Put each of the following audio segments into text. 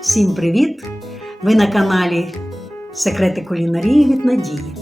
Всім привіт! Ви на каналі Секрети кулінарії від Надії.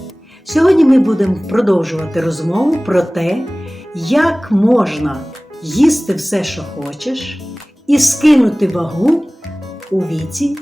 Сьогодні ми будемо продовжувати розмову про те, як можна їсти все, що хочеш, і скинути вагу у віці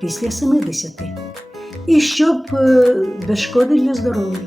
після 70. І щоб е, без шкоди для здоров'я.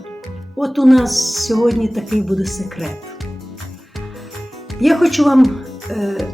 От у нас сьогодні такий буде секрет. Я хочу вам е,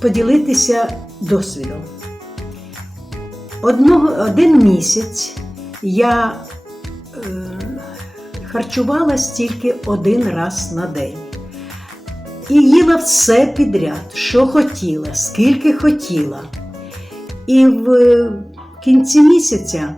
поділитися досвідом. Одного, один місяць я е, харчувалась тільки один раз на день. І їла все підряд, що хотіла, скільки хотіла. І в е, кінці місяця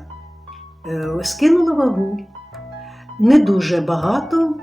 е, скинула вагу. Не дуже багато,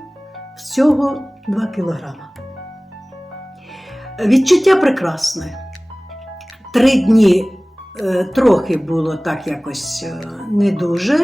всього 2 кілограма. Відчуття прекрасне. Три дні трохи було так якось е, не дуже,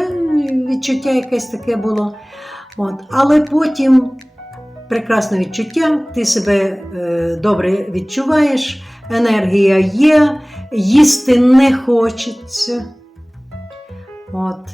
відчуття якесь таке було. От. Але потім прекрасне відчуття, ти себе е, добре відчуваєш, енергія є, їсти не хочеться. От.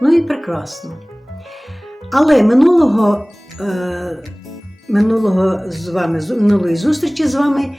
Ну і прекрасно. Але минулого, е, минулого з вами, минулої зустрічі з вами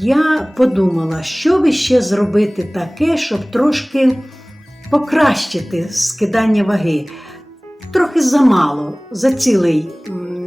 я подумала, що би ще зробити таке, щоб трошки покращити скидання ваги. Трохи замало за цілий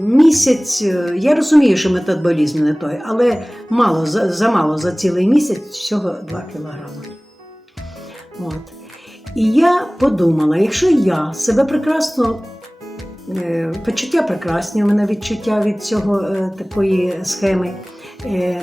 місяць. Я розумію, що метаболізм не той, але мало, замало за цілий місяць всього 2 кілограми. От. І я подумала, якщо я себе прекрасно, почуття прекрасні, у мене відчуття від цього е, такої схеми е,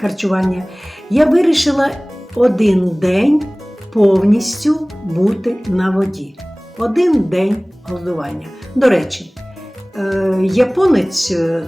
харчування, я вирішила один день повністю бути на воді. Один день голодування. До речі, е, японець, е,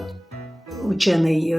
учений, е,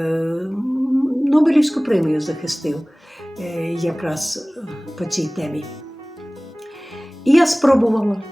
Нобелівську премію захистив е, якраз е, по цій темі. І я спробувала.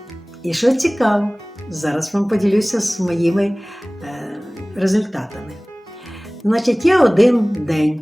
І що цікаво, зараз вам поділюся з моїми е, результатами. Значить, я один день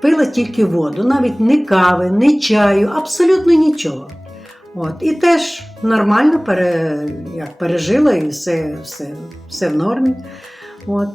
пила тільки воду, навіть не кави, не чаю, абсолютно нічого. От, і теж нормально пере, як пережила і все, все, все в нормі. От.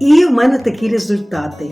І в мене такі результати.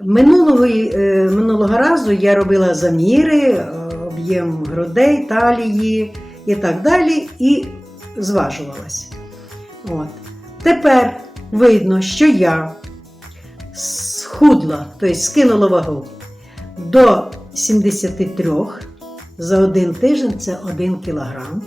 Минулого, е, минулого разу я робила заміри, е, об'єм грудей, талії і так далі, і зважувалась. От. Тепер видно, що я схудла, тобто скинула вагу до 73 за один тиждень це 1 кілограм.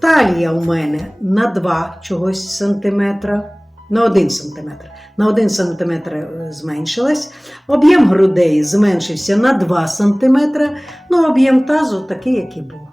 Талія у мене на 2 чогось сантиметра, на 1 сантиметр. На 1 сантиметр е, зменшилась. Об'єм грудей зменшився на 2 сантиметри, ну об'єм тазу такий, як і був.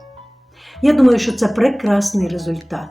Я думаю, що це прекрасний результат.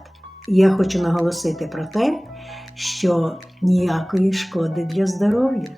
Я хочу наголосити про те, що ніякої шкоди для здоров'я.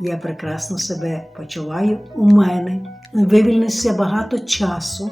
Я прекрасно себе почуваю. У мене вивільнився багато часу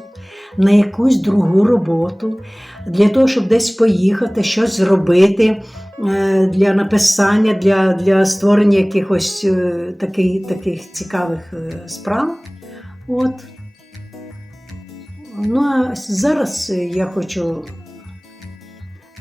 на якусь другу роботу, для того, щоб десь поїхати, щось зробити е, для написання, для, для створення якихось е, таких, таких цікавих е, справ. От. Ну а зараз е, я хочу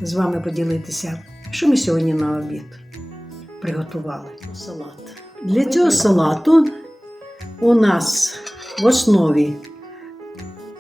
з вами поділитися, що ми сьогодні на обід приготували. Салат. Для цього салату у нас в основі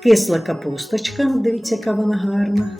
кисла капусточка. Дивіться, яка вона гарна.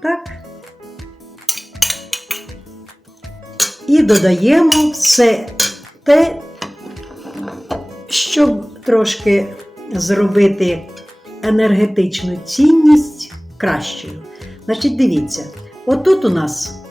Так. І додаємо все те, щоб трошки зробити енергетичну цінність кращою. Значить, дивіться, отут у нас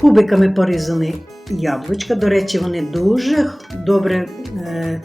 кубиками порізані яблучка. До речі, вони дуже добре е,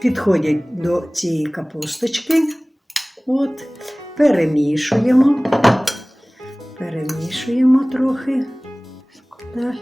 підходять до цієї капусточки. От, перемішуємо. Перемішуємо трохи. Так.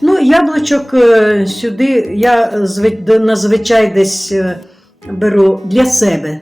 Ну, яблучок е, сюди я зви- зазвичай десь е, беру для себе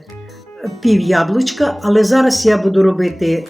пів яблучка, але зараз я буду робити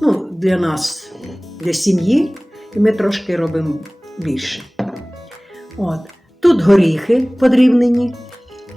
ну, для нас, для сім'ї, і ми трошки робимо більше. От. Тут горіхи подрібнені.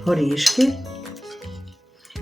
горішки.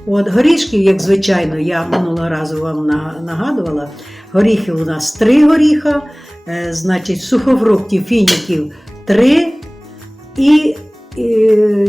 От горішків, як звичайно, я минулого разу вам на- нагадувала. Горіхів у нас три горіха, е, значить, сухофруктів, фініків три і, е,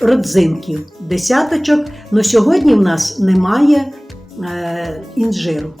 родзинків, десяточок. Но сьогодні в нас немає е, інжиру.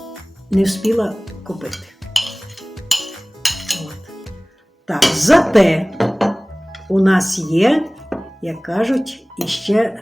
Не встигла купити. От. Так, зате у нас є, як кажуть, іще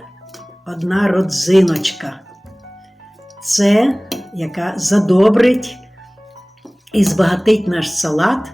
одна родзиночка. Це, яка задобрить і збагатить наш салат,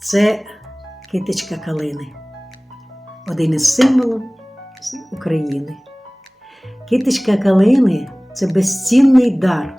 це китичка калини. Один із символів України. Китичка калини це безцінний дар.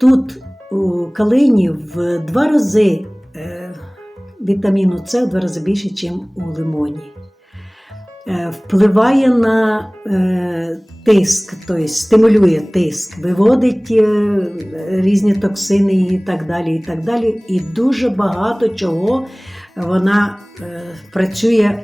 Тут у калині в два рази е, вітаміну С в два рази більше, ніж у лимоні. Е, впливає на е, тиск, тобто стимулює тиск, виводить різні токсини і так далі. І так далі. І дуже багато чого вона працює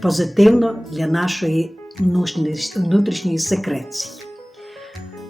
позитивно для нашої внутрішньої- секреції.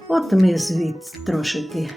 От ми звідси трошки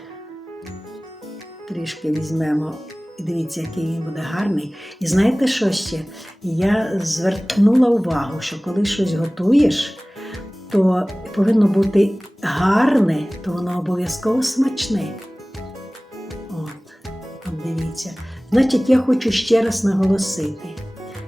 трішки візьмемо. І дивіться, який він буде гарний. І знаєте що ще? Я звернула увагу, що коли щось готуєш, то повинно бути гарне, то воно обов'язково смачне. От, от дивіться. Значить, я хочу ще раз наголосити,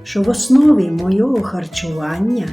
що в основі моєго харчування,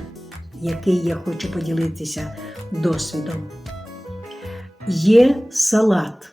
який я хочу поділитися досвідом, є салат.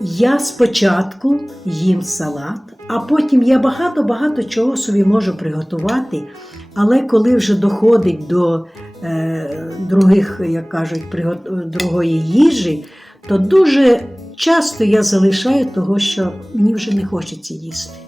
Я спочатку їм салат, а потім я багато-багато чого собі можу приготувати. Але коли вже доходить до е, других, як кажуть, пригот- другої їжі, то дуже часто я залишаю того, що мені вже не хочеться їсти.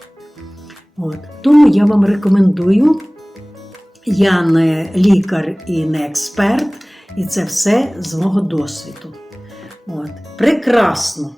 От. Тому я вам рекомендую. Я не лікар і не експерт, і це все з мого досвіду. От. Прекрасно.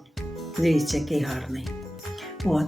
Дивіться, який гарний. От.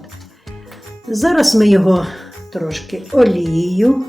Зараз ми його трошки олією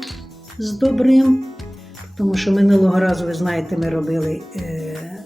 здобримо, тому що минулого разу, ви знаєте, ми робили, е,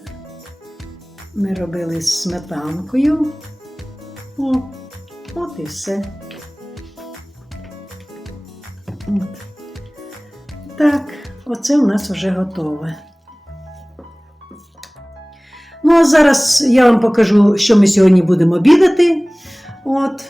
ми робили з сметанкою. О, от і все. От. Так, оце у нас вже готове. Ну, а зараз я вам покажу, що ми сьогодні будемо обідати. От.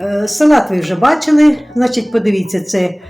Е, Салат ви вже бачили. Значить, подивіться, це е,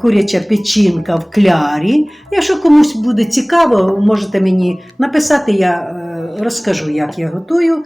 куряча печінка в клярі. Якщо комусь буде цікаво, можете мені написати, я е, розкажу, як я готую.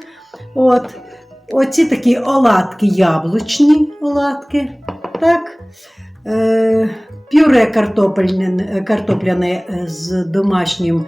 От. Оці такі оладки, яблучні оладки. Так. Е, пюре картопельне, картопляне е, з домашнім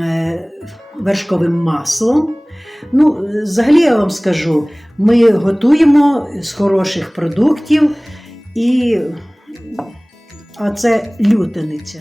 е, вершковим маслом. Ну, е, взагалі я вам скажу, ми готуємо з хороших продуктів і а це лютениця.